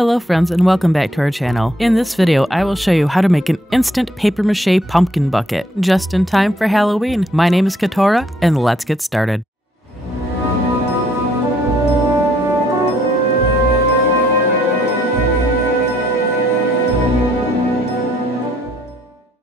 Hello friends and welcome back to our channel. In this video, I will show you how to make an instant paper mache pumpkin bucket, just in time for Halloween. My name is Ketturah, and let's get started.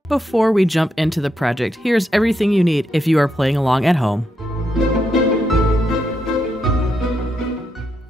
Before we jump into the project, here's everything you need if you are playing along at home.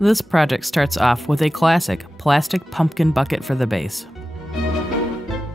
This project starts off with a classic plastic pumpkin bucket for the base.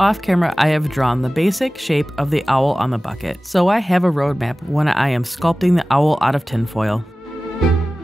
Off camera, I have drawn the basic shape of the owl on the bucket, so I have a roadmap when I am sculpting the owl out of tinfoil.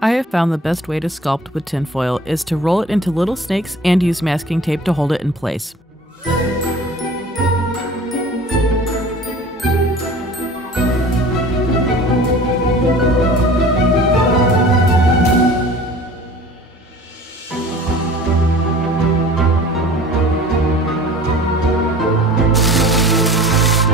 I have found the best way to sculpt with tinfoil is to roll it into little snakes and use masking tape to hold it in place.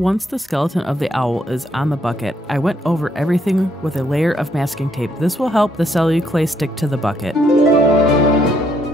Once the skeleton of the owl is on the bucket, I went over everything with a layer of masking tape. This will help the Celluclay stick to the bucket.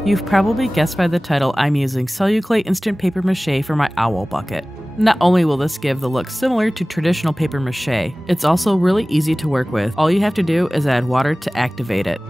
You've probably guessed by the title I'm using Celluclay Instant Paper Mache for my owl bucket. Not only will this give the look similar to traditional paper mache, it's also really easy to work with. All you have to do is add water to activate it.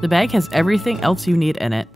The bag has everything else you need in it.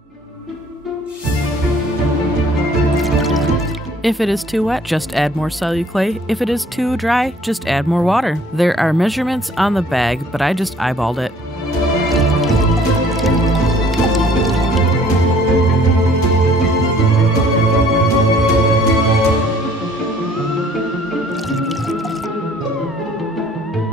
If it is too wet, just add more Celluclay. If it is too dry, just add more water. There are measurements on the bag, but I just eyeballed it.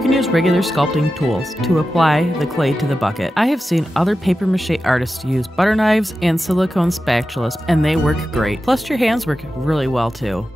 You can use regular sculpting tools to apply the clay to the bucket. I have seen other paper mache artists use butter knives and silicone spatulas and they work great. Plus your hands work really well too.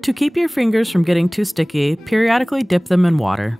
To keep your fingers from getting too sticky, periodically dip them in water.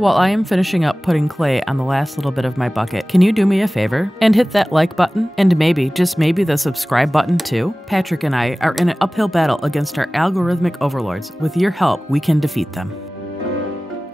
While I am finishing up putting clay on the last little bit of my bucket, can you do me a favor and hit that like button and maybe, just maybe, the subscribe button too? Patrick and I are in an uphill battle against our algorithmic overlords. With your help, we can defeat them.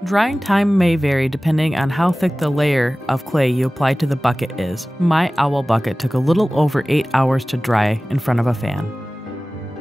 Drying time may vary depending on how thick the layer of clay you apply to the bucket is. My owl bucket took a little over 8 hours to dry in front of a fan.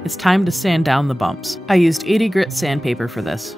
It's time to sand down the bumps. I used 80 grit sandpaper for this.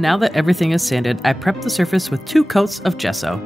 Now that everything is sanded, I prep the surface with two coats of gesso.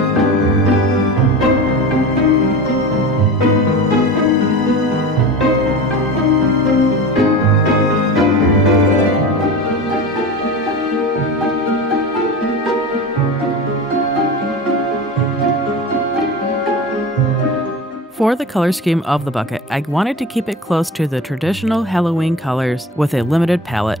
For the color scheme of the bucket, I wanted to keep it close to the traditional Halloween colors with a limited palette.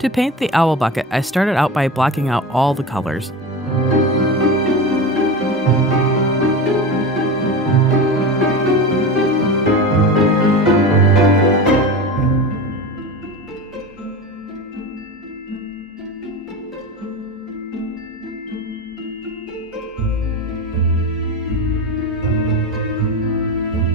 To paint the owl bucket, I started out by blocking out all the colors.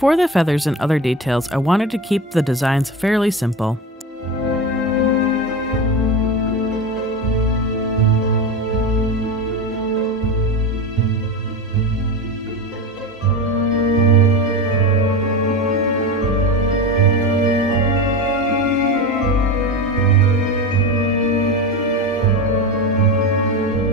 For the feathers and other details, I wanted to keep the designs fairly simple.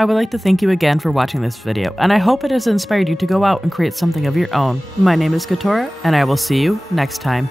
I would like to thank you again for watching this video, and I hope it has inspired you to go out and create something of your own. My name is Ketturah, and I will see you next time.